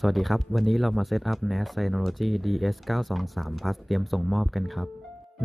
สวัสดีครับ วันนี้เรามาเซตอัพ NAS Synology DS923 Plus เตรียมส่งมอบกันครับ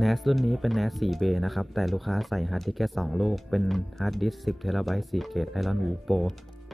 NAS รุ่นนี้เป็น NAS 4เบนะครับ แต่ลูกค้าใส่ฮาร์ดดิสก์แค่2ลูก เป็นฮาร์ดดิสก์10 TB 4เกรด Iron Wolf Pro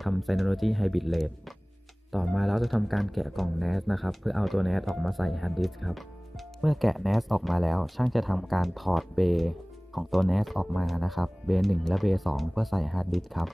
ทำ Synology Hybrid Late ต่อมาเราจะทำการแกะกล่อง NAS นะครับ เพื่อเอาตัว NAS ออกมาใส่ฮาร์ดดิสก์ครับ เมื่อแกะ NAS ออกมาแล้ว ช่างจะทำการถอดเบของตัว NAS ออกมานะครับ เบ1และเบ2เพื่อใส่ฮาร์ดดิสก์ครับ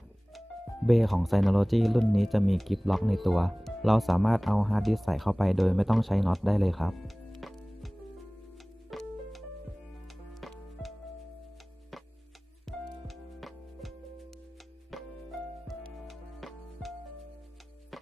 เบของ Synology รุ่นนี้จะมีกิฟล็อกในตัว เราสามารถเอาฮาร์ดดิสใส่เข้าไปโดยไม่ต้องใช้น็อตได้เลยครับ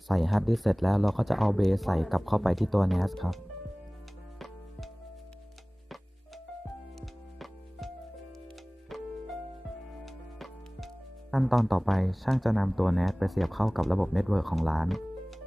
ใส่ฮาร์ดดิสเสร็จแล้วเราก็จะเอาเบใส่กลับเข้าไปที่ตัว NAS ครับขั้นตอนต่อไปช่างจะนำตัว NAS ไปเสียบเข้ากับระบบเน็ตเวิร์กของร้าน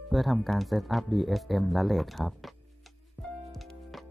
เพื่อทำการเซตอัพ DSM และ RAID ครับ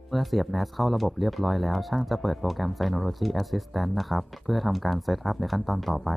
เมื่อเสียบ NAS เข้าระบบเรียบร้อยแล้ว ช่างจะเปิดโปรแกรม Synology Assistant นะครับ เพื่อทำการเซตอัพในขั้นตอนต่อไป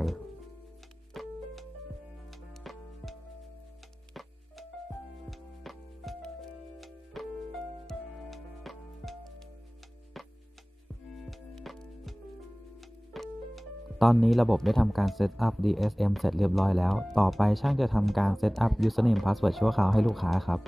อนนี้ระบบได้ทำการเซตอัพ DSM เสร็จเรียบร้อยแล้ว ต่อไปช่างจะทำการเซตอัพ Username Password ชั่วคราวให้ลูกค้าครับ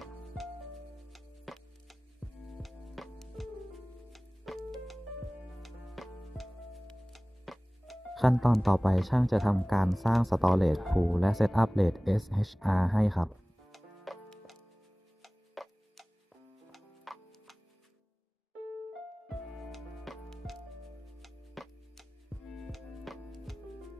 ขั้นตอนต่อไปช่างจะทำการสร้าง Storage Pool และ Setup Rate SHR ให้ครับ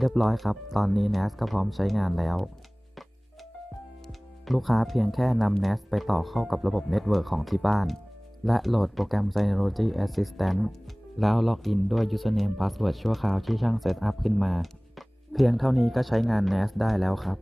เรียบร้อยครับ ตอนนี้ NAS ก็พร้อมใช้งานแล้ว ลูกค้าเพียงแค่นำ NAS ไปต่อเข้ากับระบบเน็ตเวิร์กของที่บ้าน และโหลดโปรแกรม Synology Assistant แล้วล็อกอินด้วย Username Password ชั่วคราวที่ช่างเซตอัพขึ้นมา เพียงเท่านี้ก็ใช้งาน NAS ได้แล้วครับ